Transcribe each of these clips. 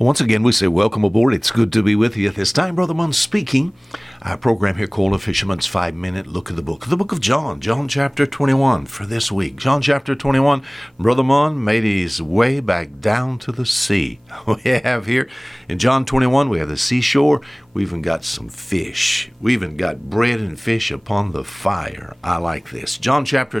Once again, we say welcome aboard. It's good to be with you. This time, Brother Munn speaking. Our program here called A Fisherman's Five Minute Look at the Book, the book of John, John chapter 21 for this week. John chapter 21, Brother Munn made his way back down to the sea. We have here in John 21, we have the seashore. We even got some fish. We even got bread and fish upon the fire. I like this. John chapter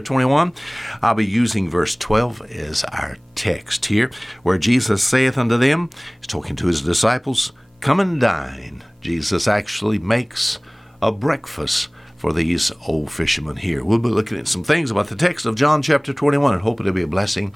21, I'll be using verse 12 as our text here, where Jesus saith unto them, talking to his disciples, Come and dine. Jesus actually makes a breakfast for these old fishermen here. We'll be looking at some things about the text of John chapter 21 and hope it'll be a blessing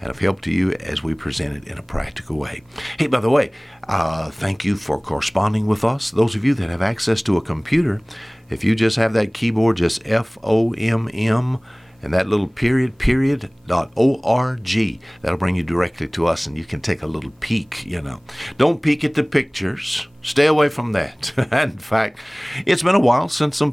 and of help to you as we present it in a practical way. Hey, by the way, uh, thank you for corresponding with us. Those of you that have access to a computer, if you just have that keyboard, just F O M M and that little period period dot org that'll bring you directly to us and you can take a little peek you know. Don't peek at the pictures. Stay away from that. In fact it's been a while since some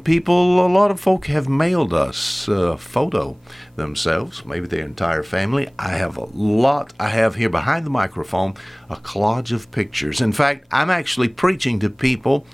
people a lot of folk have mailed us a photo themselves maybe their entire family. I have a lot i have here behind the microphone a collage of pictures. In fact i'm actually preaching to people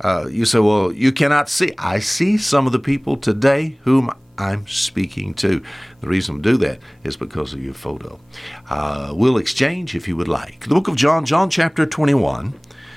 uh, you say, well, you cannot see. I see some of the people today whom I'm speaking to. The reason we do that is because of your photo. Uh, we'll exchange if you would like. The book of John, John chapter 21.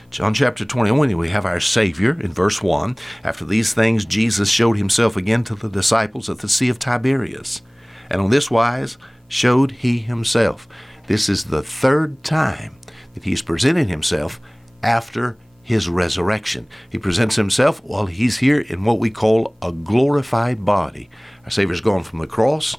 John chapter 21, we have our Savior in verse 1. After these things, Jesus showed himself again to the disciples at the Sea of Tiberias. And on this wise showed he himself. This is the third time that he's presented himself after his resurrection. He presents himself while he's here in what we call a glorified body. Our Savior's gone from the cross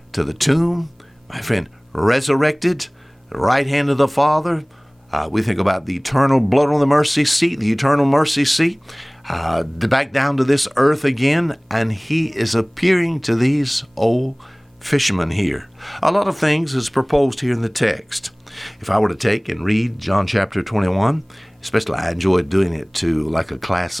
to the tomb, my friend, resurrected, right hand of the Father. Uh, we think about the eternal blood on the mercy seat, the eternal mercy seat, uh, back down to this earth again, and he is appearing to these old fishermen here. A lot of things is proposed here in the text. If I were to take and read John chapter 21 especially I enjoyed doing it to like a class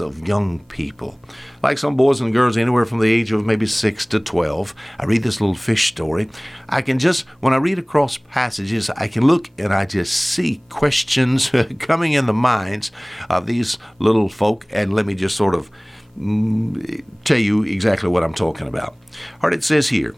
of young people, like some boys and girls anywhere from the age of maybe 6 to 12. I read this little fish story. I can just, when I read across passages, I can look and I just see questions coming in the minds of these little folk, and let me just sort of mm, tell you exactly what I'm talking about. All right, it says here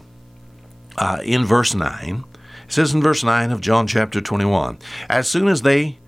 uh, in verse 9, it says in verse 9 of John chapter 21, as soon as they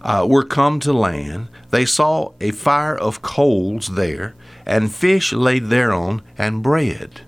uh, were come to land, they saw a fire of coals there, and fish laid thereon, and bread.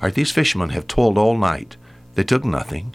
All right, these fishermen have toiled all night. They took nothing.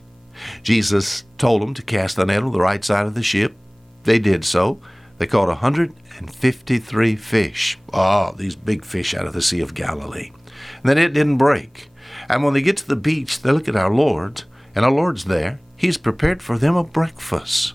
Jesus told them to cast the net on the right side of the ship. They did so. They caught a 153 fish. Oh, these big fish out of the Sea of Galilee. And then it didn't break. And when they get to the beach, they look at our Lord, and our Lord's there. He's prepared for them a breakfast.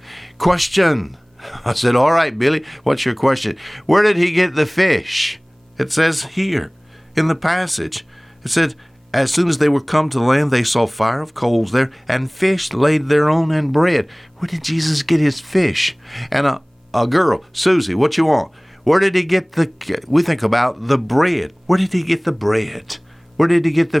Question. I said, All right, Billy, what's your question? Where did he get the fish? It says here in the passage. It said, As soon as they were come to the land, they saw fire of coals there, and fish laid thereon and bread. Where did Jesus get his fish? And a, a girl, Susie, what you want? Where did he get the, we think about the bread. Where did he get the bread? Where did he get the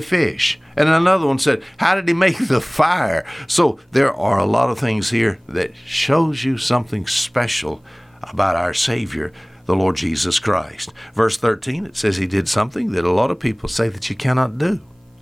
fish? And another one said, How did he make the fire? So there are a lot of things here that shows you something special about our Savior, the Lord Jesus Christ. Verse 13, it says he did something that a lot of people say that you cannot do.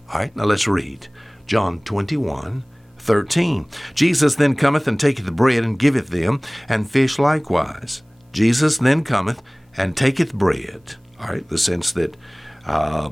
All right, now let's read. John 21, 13. Jesus then cometh and taketh the bread and giveth them, and fish likewise. Jesus then cometh and taketh bread. All right, the sense that uh,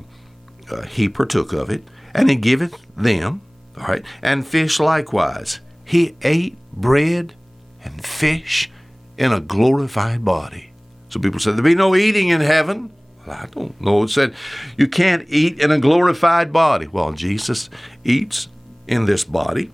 uh, he partook of it, and he giveth them, all right, and fish likewise. He ate bread and fish in a glorified body. So people said, There'll be no eating in heaven. Well, I don't know. It said, You can't eat in a glorified body. Well, Jesus eats in this body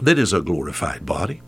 that is a glorified body.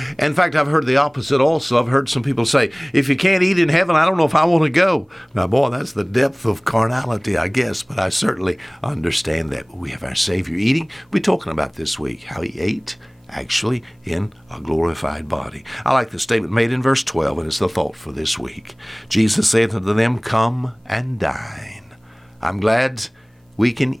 In fact, I've heard the opposite also. I've heard some people say, if you can't eat in heaven, I don't know if I want to go. Now, boy, that's the depth of carnality, I guess, but I certainly understand that. We have our Savior eating. We're talking about this week how he ate actually in a glorified body. I like the statement made in verse 12, and it's the thought for this week. Jesus saith unto them, Come and dine. I'm glad we can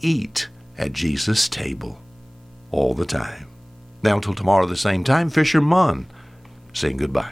eat at Jesus' table all the time. Now, until tomorrow the same time, Fisher Munn saying goodbye.